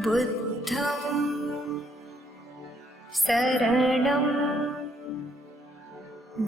बुद्धं शरणं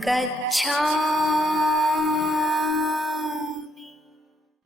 गच्छामि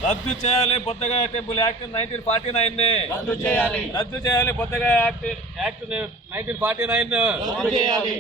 రద్దు చేయాలి Bodhgaya temple act nineteen forty nine ని రద్దు చేయాలి రద్దు చేయాలి Bodhgaya act act nineteen forty nine రద్దు చేయాలి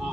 ఆ.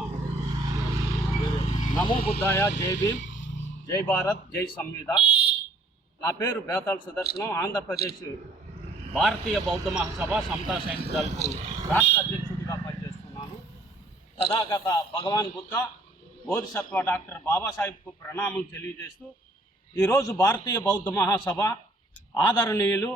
నమో బుద్ధాయ జై భీమ్ జై భారత్ జై సంవిధాన్ నా పేరు బేతాల్ సుదర్శనం ఆంధ్రప్రదేశ్ భారతీయ బౌద్ధ మహాసభ సమతా సైనికులకు రాష్ట్ర అధ్యక్షుడిగా పనిచేస్తున్నాను. తథాగత భగవాన్ బుద్ధ బోధిసత్వ డాక్టర్ బాబాసాహెబ్కు ప్రణామం తెలియజేస్తూ ఈరోజు భారతీయ బౌద్ధ మహాసభ ఆదరణీయులు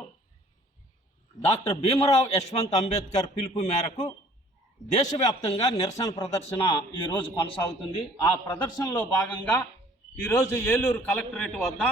డాక్టర్ భీమరావు యశ్వంత్ అంబేద్కర్ పిలుపు మేరకు దేశవ్యాప్తంగా నిరసన ప్రదర్శన ఈరోజు కొనసాగుతుంది. ఆ ప్రదర్శనలో భాగంగా ఈరోజు ఏలూరు కలెక్టరేట్ వద్ద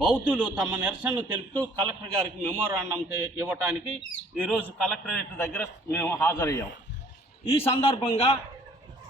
బౌద్ధులు తమ నిరసనను తెలుపుతూ కలెక్టర్ గారికి మెమోరాండం ఇవ్వటానికి ఈరోజు కలెక్టరేట్ దగ్గర మేము హాజరయ్యాం. ఈ సందర్భంగా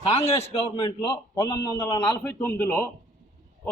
కాంగ్రెస్ గవర్నమెంట్లో పంతొమ్మిది వందల నలభై తొమ్మిదిలో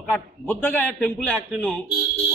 ఒక బుద్ధగయ టెంపుల్ యాక్ట్ను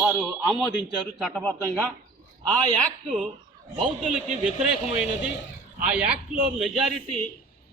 వారు ఆమోదించారు చట్టబద్ధంగా. ఆ యాక్ట్ బౌద్ధులకి వ్యతిరేకమైనది. ఆ యాక్ట్లో మెజారిటీ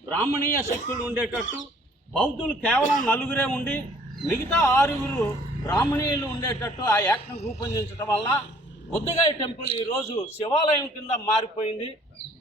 బ్రాహ్మణీయ శక్తులు ఉండేటట్టు బౌద్ధులు కేవలం నలుగురే ఉండి మిగతా ఆరుగురు బ్రాహ్మణీయులు ఉండేటట్టు ఆ యాక్ట్ను రూపొందించడం వల్ల బుద్ధగాయ టెంపుల్ ఈరోజు శివాలయం కింద మారిపోయింది.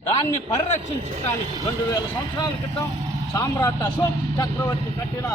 దాన్ని పరిరక్షించడానికి రెండు వేల సంవత్సరాల క్రితం సామ్రాట్ అశోక్ చక్రవర్తి కట్టిన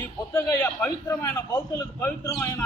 ఈ బుద్ధగయ పవిత్రమైన బౌద్ధులకు పవిత్రమైన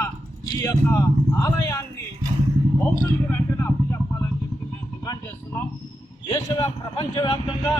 ఈ యొక్క ఆలయాన్ని బౌద్ధులకు వెంటనే అప్పు చెప్పాలని చెప్పి మేము డిమాండ్ చేస్తున్నాం. దేశవ్యాప్ ప్రపంచవ్యాప్తంగా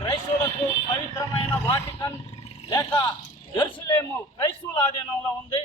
క్రైస్తవులకు పవిత్రమైన వాటికన్ లేక జెరుసలేము క్రైస్తవుల ఆధీనంలో ఉంది.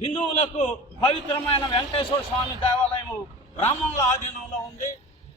హిందువులకు పవిత్రమైన వెంకటేశ్వర స్వామి దేవాలయము బ్రాహ్మణుల ఆధీనంలో ఉంది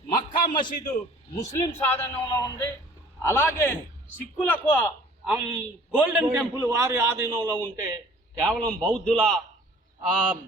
మక్కా మసీదు ముస్లింస్ ఆధీనంలో ఉంది అలాగే సిక్కులకు గోల్డెన్ టెంపుల్ వారి ఆధీనంలో ఉంటే కేవలం బౌద్ధుల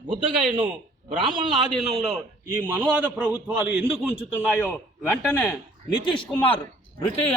బుద్ధగయను బ్రాహ్మణుల ఆధీనంలో ఈ మనవాద ప్రభుత్వాలు ఎందుకు ఉంచుతున్నాయో వెంటనే నితీష్ కుమార్ బ్రిటిష్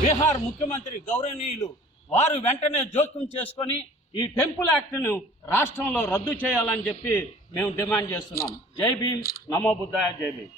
బీహార్ ముఖ్యమంత్రి గౌరవనీయులు వారు వెంటనే జోక్యం చేసుకొని ఈ టెంపుల్ యాక్ట్ను రాష్ట్రంలో రద్దు చేయాలని చెప్పి మేము డిమాండ్ చేస్తున్నాం. జై భీమ్. నమో బుద్ధాయ. జై భీమ్.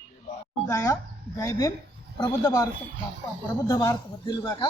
బుద్ధాయ. జై భీమ్. ప్రబుద్ధ భారత ప్రబుద్ధ భారత వద్దులుగాక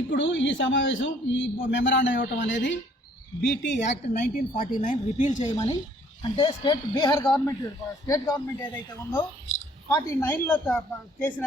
ఇప్పుడు ఈ సమావేశం ఈ మెమరాండం ఇవ్వటం అనేది BT act nineteen forty nine repeal చేయమని అంటే state Bihar government state government ఏదైతే ఉందో ఫార్టీ నైన్లో చేసిన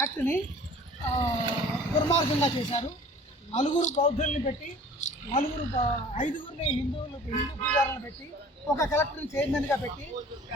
యాక్ట్ని దుర్మార్గంగా చేశారు. నలుగురు బౌద్ధుల్ని పెట్టి నలుగురు ఐదుగురిని హిందువులు హిందూ పూజారులను పెట్టి ఒక కలెక్టర్ని చైర్మన్గా పెట్టి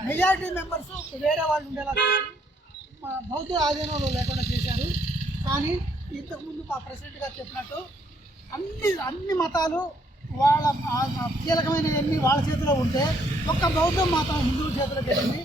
మెజారిటీ మెంబర్స్ వేరే వాళ్ళు ఉండేలా మా బౌద్ధ ఆధీనంలో లేకుండా చేశారు. కానీ ఇంతకుముందు మా ప్రెసిడెంట్ గారు చెప్పినట్టు అన్ని అన్ని మతాలు వాళ్ళ కీలకమైనవన్నీ వాళ్ళ చేతిలో ఉంటే ఒక్క బౌద్ధం మాత్రం హిందువుల చేతిలో పెట్టింది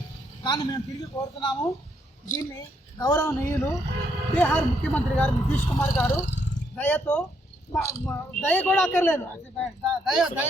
దాన్ని మేము తిరిగి కోరుతున్నాము. దీన్ని గౌరవనీయులు బీహార్ ముఖ్యమంత్రి గారు నితీష్ కుమార్ గారు దయతో దయ కూడా అక్కర్లేదు. దయ దయ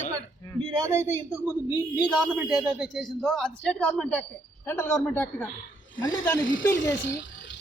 మీరు ఏదైతే ఇంతకు ముందు మీ మీ గవర్నమెంట్ ఏదైతే చేసిందో అది state government act central government act కాదు. మళ్ళీ దాన్ని రిపీల్ చేసి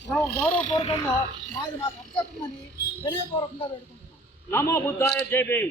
గౌరవపూర్వకంగా మాది మాకు అప్పచెప్పమని తెలియపూర్వకంగా పెడుకుంటున్నాం నమో బుద్ధాయ జై భీమ్.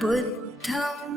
बुद्धं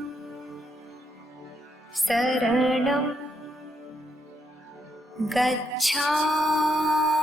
शरणं गच्छामि